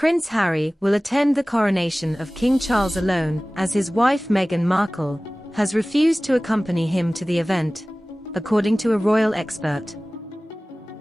Prince Harry will attend the coronation of King Charles alone as his wife Meghan Markle has refused to accompany him to the event, according to a royal expert.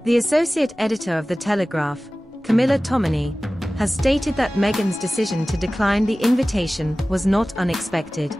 The associate editor of The Telegraph, Camilla Tominey, has stated that Meghan's decision to decline the invitation was not unexpected.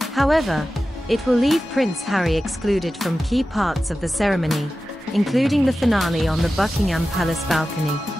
However, it will leave Prince Harry excluded from key parts of the ceremony, including the finale on the Buckingham Palace balcony.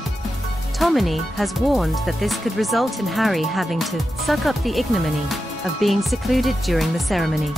Tominey has warned that this could result in Harry having to suck up the ignominy of being secluded during the ceremony.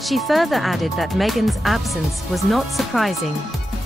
She further added that Meghan's absence was not surprising,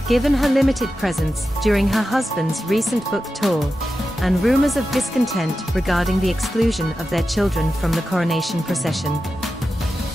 given her limited presence during her husband's recent book tour, and rumors of discontent regarding the exclusion of their children from the coronation procession.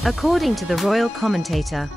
According to the royal commentator,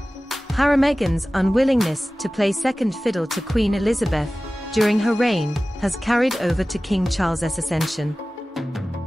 Harry Meghan's unwillingness to play second fiddle to Queen Elizabeth during her reign, has carried over to King Charles's ascension.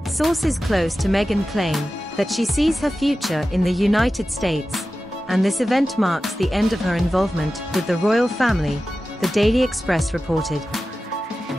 Sources close to Meghan claim that she sees her future in the United States, and this event marks the end of her involvement with the royal family, the Daily Express reported.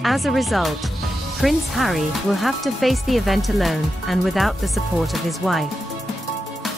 As a result, Prince Harry will have to face the event alone and without the support of his wife.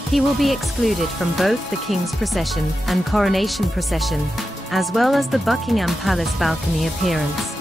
He will be excluded from both the King's procession and coronation procession, as well as the Buckingham Palace balcony appearance.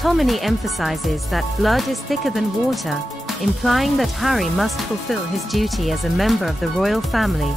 Tominey emphasizes that blood is thicker than water, implying that Harry must fulfill his duty as a member of the royal family,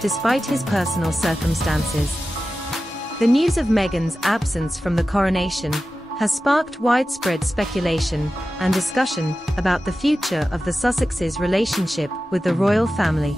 despite his personal circumstances. The news of Meghan's absence from the coronation has sparked widespread speculation and discussion about the future of the Sussexes' relationship with the royal family.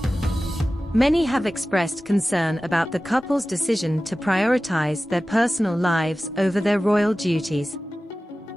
Many have expressed concern about the couple's decision to prioritize their personal lives over their royal duties.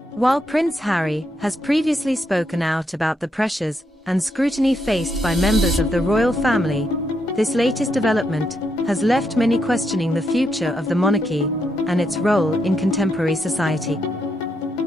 While Prince Harry has previously spoken out about the pressures and scrutiny faced by members of the royal family, this latest development has left many questioning the future of the monarchy and its role in contemporary society.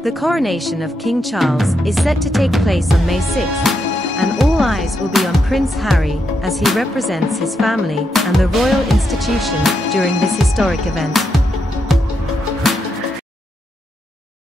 The coronation of King Charles is set to take place on May 6, and all eyes will be on Prince Harry as he represents his family and the royal institution during this historic event.